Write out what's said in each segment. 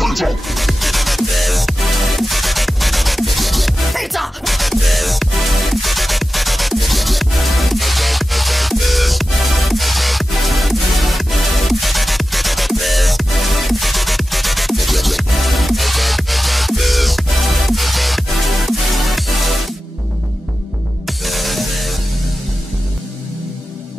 Where's the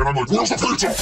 And I'm like, where's the pizza?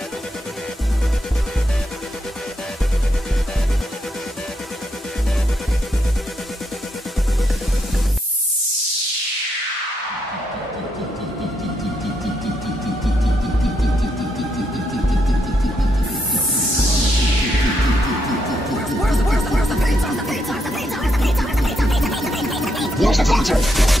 Pizza, the pizza, Where's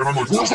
And I'm like, where's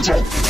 pizza,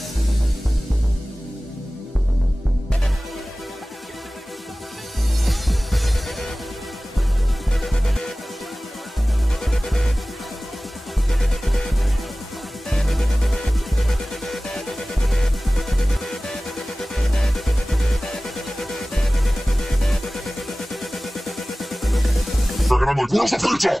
And I'm like, where's the pizza?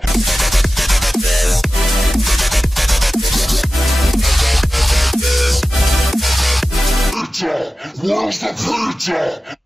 Pizza! Where's the pizza?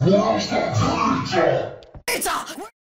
Where's the pizza? Pizza!